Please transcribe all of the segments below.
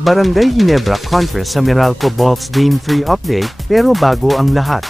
Barangay Ginebra kontra sa Meralco Bolts Game 3 update, pero bago ang lahat.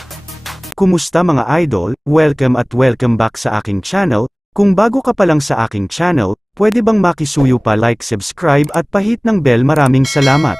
Kumusta mga idol, welcome at welcome back sa aking channel, kung bago ka pa lang sa aking channel, pwede bang makisuyo pa like subscribe at pahit ng bell maraming salamat.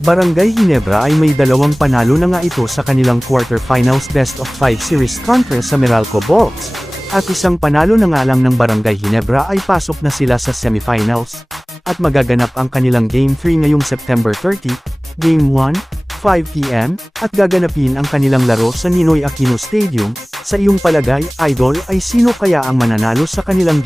Barangay Ginebra ay may dalawang panalo na nga ito sa kanilang quarterfinals best of 5 series kontra sa Meralco Bolts. At isang panalo na nga lang ng Barangay Ginebra ay pasok na sila sa semifinals. At magaganap ang kanilang Game 3 ngayong September 30, Game 1, 5pm, at gaganapin ang kanilang laro sa Ninoy Aquino Stadium. Sa iyong palagay, idol, ay sino kaya ang mananalo sa kanilang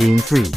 Game 3?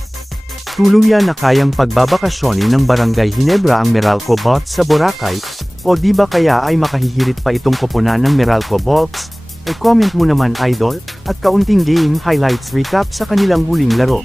Tuluyan na kayang pagbabakasyonin ng Barangay Ginebra ang Meralco Bots sa Boracay, o di ba kaya ay makahihirit pa itong koponan ng Meralco Bolts? E-comment mo naman idol, at kaunting game highlights recap sa kanilang huling laro.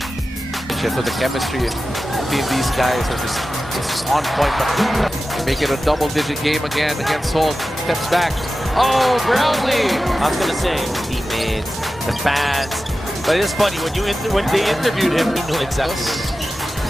So the chemistry between these guys are just, just on point. But they make it a double-digit game again against Holt. Steps back. Oh, Brownlee! I was gonna say teammates, the fans, but it's funny when you inter- when they interviewed him, he knew exactly.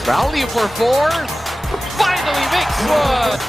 Brownlee for four. Finally makes one.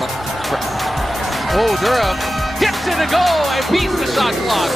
Oh, Durham gets it to goal and beats the shot clock.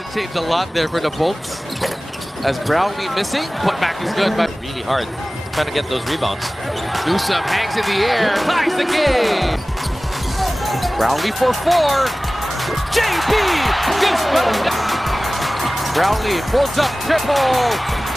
It changed a lot there for the Bolts. As Brownlee missing, put back is good, but Really hard trying to get those rebounds. Newsome hangs in the air, ties the game. Brownlee for four. JB gives better. Brownlee pulls up triple.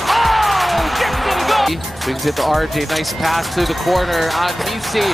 Oh, gets it to go. Swings it to RJ. Nice pass to the corner on Nisi.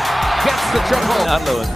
Gets the triple. Unload.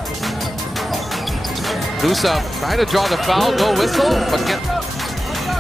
Newsome trying to draw the foul. No whistle, but get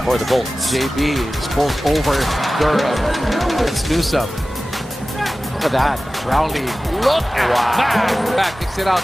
Or the Bolts. JB just pulls over Durham. It's Newsome. Look at that. Brownlee. Look at that. Back, kicks it out.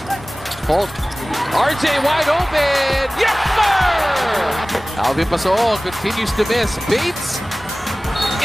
Bolt. RJ wide open. Yes, sir! Alvin Pasoo continues to miss. Bates.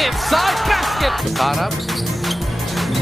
Inside basket. Takara.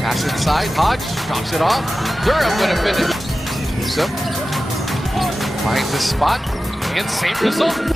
Pass inside. Hodge drops it off. Durham gonna finish. Newsome. Finds the spot. And same result.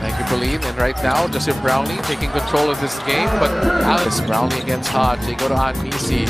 Thank you, Pauline. And right now, Joseph Brownlee taking control of this game. But Alice Brownlee against Hodge. They go to Anisi.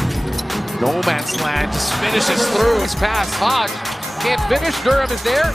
No man's land. Just finishes through. His pass. Hodge can't finish. Durham is there.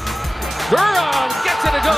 Durham gets it to go.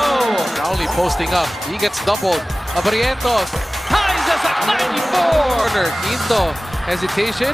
Brownlee posting up. He gets doubled. Abarrientos ties us at 94. Quinto hesitation.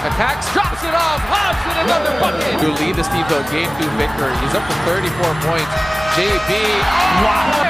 Attacks, drops it off. Hodge with another bucket. To lead this team to a game two victory. He's up to 34 points. JB. Oh, wow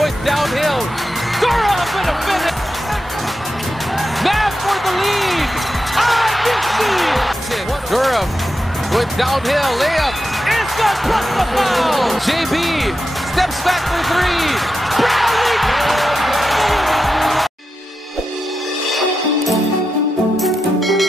point downhill. Durham with a finish. Mav for the lead. Ayushi. Durham with downhill layup. It's good plus the foul. JB steps back for three. Bradley.